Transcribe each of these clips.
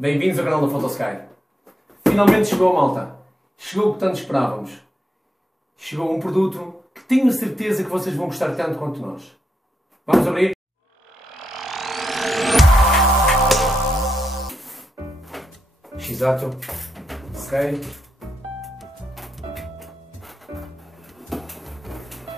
Bem-vindos ao canal da Photosky. Finalmente chegou a malta. Chegou o que tanto esperávamos. Chegou um produto que tenho certeza que vocês vão gostar tanto quanto nós. Vamos abrir? Exato. Ok.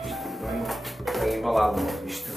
Isto bem, bem embalado. Isto.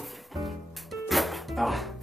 Ah.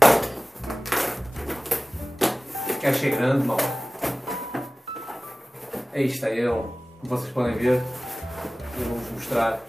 É grande, mal. Aí está ele. Como vocês podem ver, eu vou-vos mostrar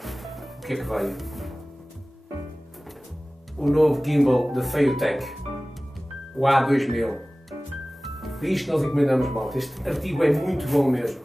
o que é que veio. O novo gimbal da Feotech, o A2000. Foi isto que nós encomendamos, malta. Este artigo é muito bom mesmo.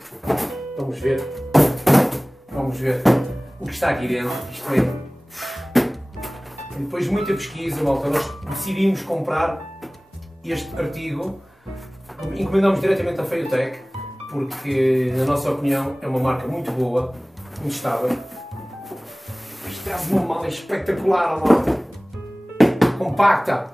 Vamos ver. Vamos ver o que está aqui dentro. Isto é. Depois de muita pesquisa, malta, nós decidimos comprar este artigo. Encomendamos diretamente à Feotech, porque, na nossa opinião, é uma marca muito boa, muito estável. Isto traz uma mala espetacular, malta. Compacta.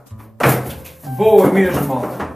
Boa mesmo, malta.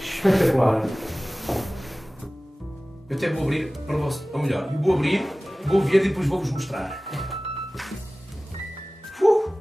Espetacular. Eu até vou abrir para vocês, ou melhor, eu vou abrir, vou ver e depois vou-vos mostrar. Uh!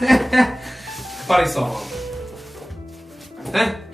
Reparem só, malta.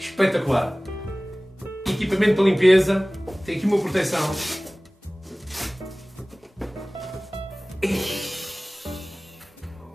Espetacular. Equipamento para limpeza, tem aqui uma proteção.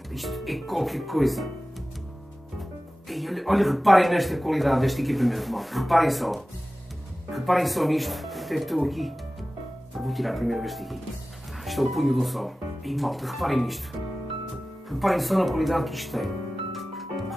Isto é qualquer coisa. Olha, olha, reparem nesta qualidade deste equipamento, malta. Reparem só. Reparem só nisto. Até estou aqui. Vou tirar primeiro este aqui. Isto é o punho do sol. E malta, reparem nisto. Reparem só na qualidade que isto tem.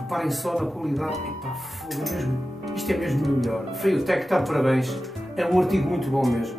Reparem só na qualidade. Epá, fogo é mesmo. Isto é mesmo do melhor. Feio Tech está de parabéns. É um artigo muito bom mesmo.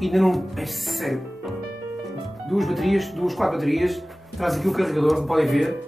Ainda não. É sério. Duas baterias, duas, quatro baterias. Traz aqui o carregador, como podem ver.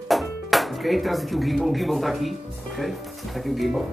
Ok? Traz aqui o gimbal. O gimbal está aqui. Ok? Está aqui o gimbal.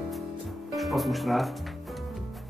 Vos posso mostrar.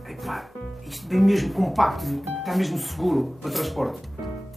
Epá, isto bem mesmo compacto. Está mesmo seguro para transporte.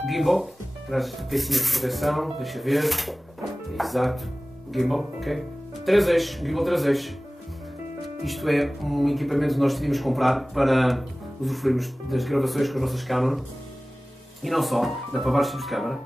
Gimbal. Traz pecinha de proteção. Deixa ver. Exato. Gimbal. Ok? Três eixos. Gimbal três eixos. Isto é um equipamento que nós decidimos comprar para usufruirmos das gravações com as nossas câmaras. E não só, dá para vários tipos de câmara.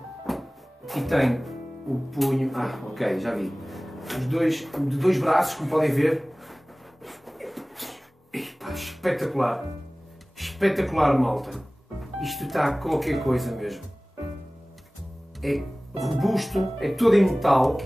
Aqui tem o punho. Ah, ok, já vi. Os dois, de dois braços, como podem ver. Epa, espetacular. Espetacular, malta. Isto está qualquer coisa mesmo. É robusto, é todo em metal.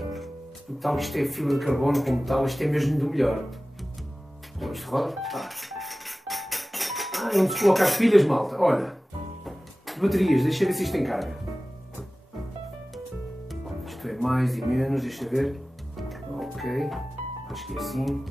Metal, isto é fibra de carbono com metal, isto é mesmo do melhor. Isto roda? Ah. ah, é onde se coloca as pilhas, malta. Olha. Baterias, deixa ver se isto tem carga. Isto é mais e menos, deixa ver. Ok. Acho que é assim.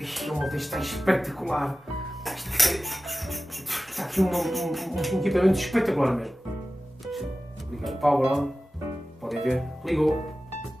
Ixi, malta, isto está espetacular. Isto é... Está aqui um, um, um, equipamento espetacular mesmo. Ligar o power on. Podem ver. Ligou.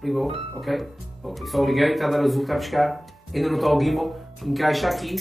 Ligou. Ok. Ok. Só liguei, está a dar azul, está a pescar ainda não está o gimbal, encaixa aqui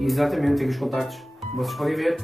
exatamente tem os contactos, como vocês podem ver.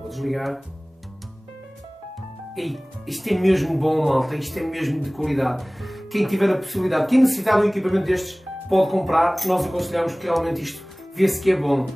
Vou desligar. Ei, isto é mesmo bom, malta, isto é mesmo de qualidade. Quem tiver a possibilidade, quem necessitar de um equipamento destes, pode comprar. Nós aconselhamos porque realmente isto vê-se que é bom.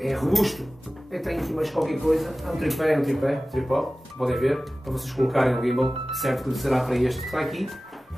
É robusto. Eu tenho aqui mais qualquer coisa. É um tripé, é um tripé, tripó, podem ver, para vocês colocarem o gimbal, certo que será para este que está aqui.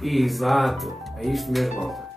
Exato, é isto mesmo, malta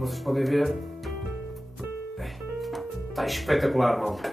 vocês podem ver, está espetacular, malta.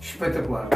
Espetacular.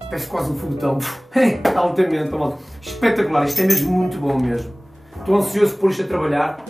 Parece quase um foguetão. Altamente, malta. Espetacular. Isto é mesmo muito bom mesmo. Estou ansioso por isto a trabalhar,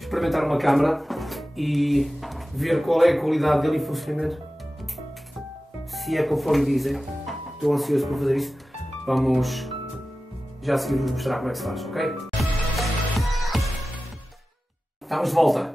experimentar uma câmera e ver qual é a qualidade dele em funcionamento. Se é conforme dizem. Estou ansioso por fazer isso. Vamos já a seguir vos mostrar como é que se faz, ok? Estamos de volta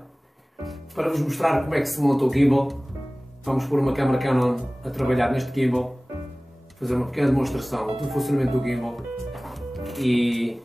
para vos mostrar como é que se monta o gimbal. Vamos pôr uma câmera Canon a trabalhar neste gimbal, fazer uma pequena demonstração do funcionamento do gimbal e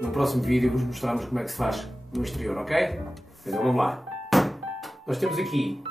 no próximo vídeo vos mostrarmos como é que se faz no exterior, ok? Então vamos lá. Nós temos aqui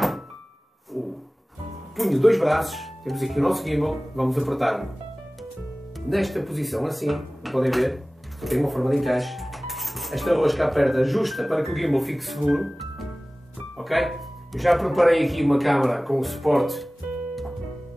o punho de dois braços, temos aqui o nosso gimbal, vamos apertar nesta posição assim, como podem ver, só tem uma forma de encaixe esta rosca aperta justa para que o gimbal fique seguro. Ok? Eu já preparei aqui uma câmera com suporte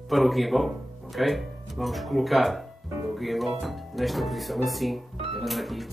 para o gimbal. Ok? Vamos colocar o gimbal nesta posição assim, andando aqui,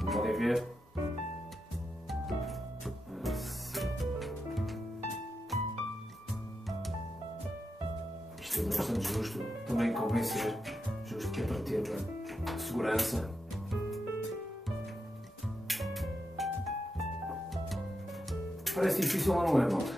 como podem ver. Isto é bastante justo, também convém ser justo que é para ter segurança. Parece difícil, mas não é, malta.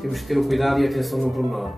Temos que ter o cuidado e a atenção no pormenor.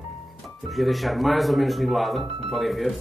Temos que deixar mais ou menos nivelada, como podem ver.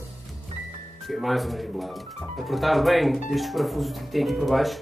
Mais ou menos nivelada. Apertar bem estes parafusos que tem aqui por baixo.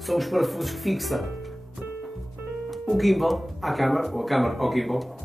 São os parafusos que fixam o gimbal à câmara, ou a câmara ao gimbal.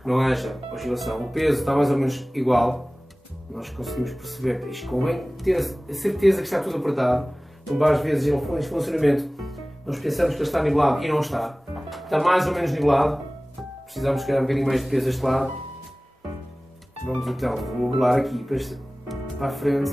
Que não haja oscilação. O peso está mais ou menos igual. Nós conseguimos perceber. Isto convém ter a certeza que está tudo apertado. Como às vezes ele em funcionamento, nós pensamos que ele está nivelado e não está. Está mais ou menos nivelado precisamos criar um bocadinho mais de peso este lado. Vamos então, vou modelar aqui para, a frente,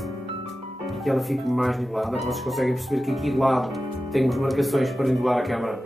para que ela fique mais nivelada. Vocês conseguem perceber que aqui do lado temos marcações para nivelar a câmara.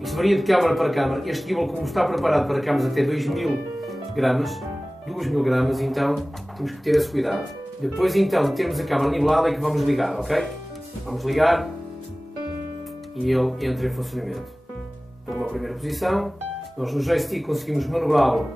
Isto varia de câmara para câmara. Este gimbal, como está preparado para câmaras até 2000 gramas, 2000 gramas, então temos que ter esse cuidado. Depois então de termos a câmara nivelada é que vamos ligar, ok? Vamos ligar. E ele entra em funcionamento. Para uma primeira posição, nós no joystick conseguimos manobrá-lo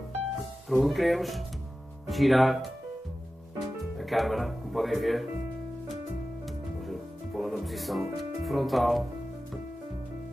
para onde queremos, girar a câmera, como podem ver, pô-la na posição frontal.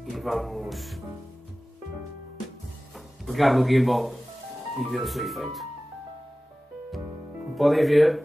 E vamos pegar no gimbal e ver o seu efeito. Como podem ver,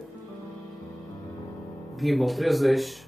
gimbal 3 eixos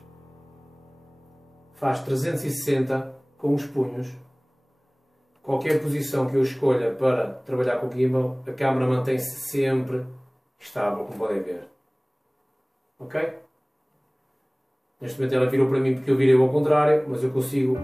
faz 360 com os punhos qualquer posição que eu escolha para trabalhar com o gimbal, a câmera mantém-se sempre estável, como podem ver. Ok? Neste momento ela virou para mim porque eu virei ao contrário, mas eu consigo,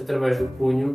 através do punho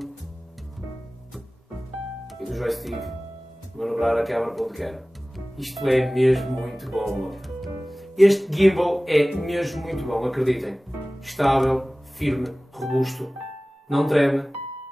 e do joystick, manobrar a câmera para onde quero. Isto é mesmo muito bom, malta. Este gimbal é mesmo muito bom, acreditem. Estável, firme, robusto, não treme,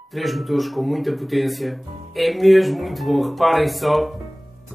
três motores com muita potência. É mesmo muito bom. Reparem só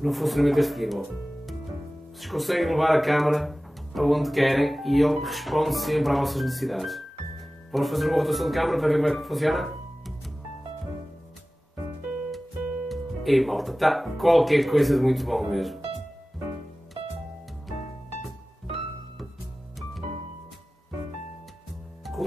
no funcionamento deste gimbal. Vocês conseguem levar a câmera aonde querem e ele responde sempre às vossas necessidades. Vamos fazer uma rotação de câmera para ver como é que funciona? Ei malta, está qualquer coisa de muito bom mesmo.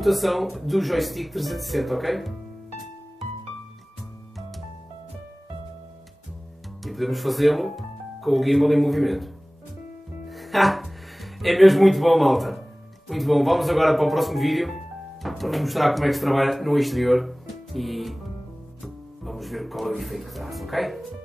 Rotação do joystick 360, ok? podemos fazê-lo com o gimbal em movimento. é mesmo muito bom, malta. Muito bom. Vamos agora para o próximo vídeo para vos mostrar como é que se trabalha no exterior e vamos ver qual é o efeito que traz, ok?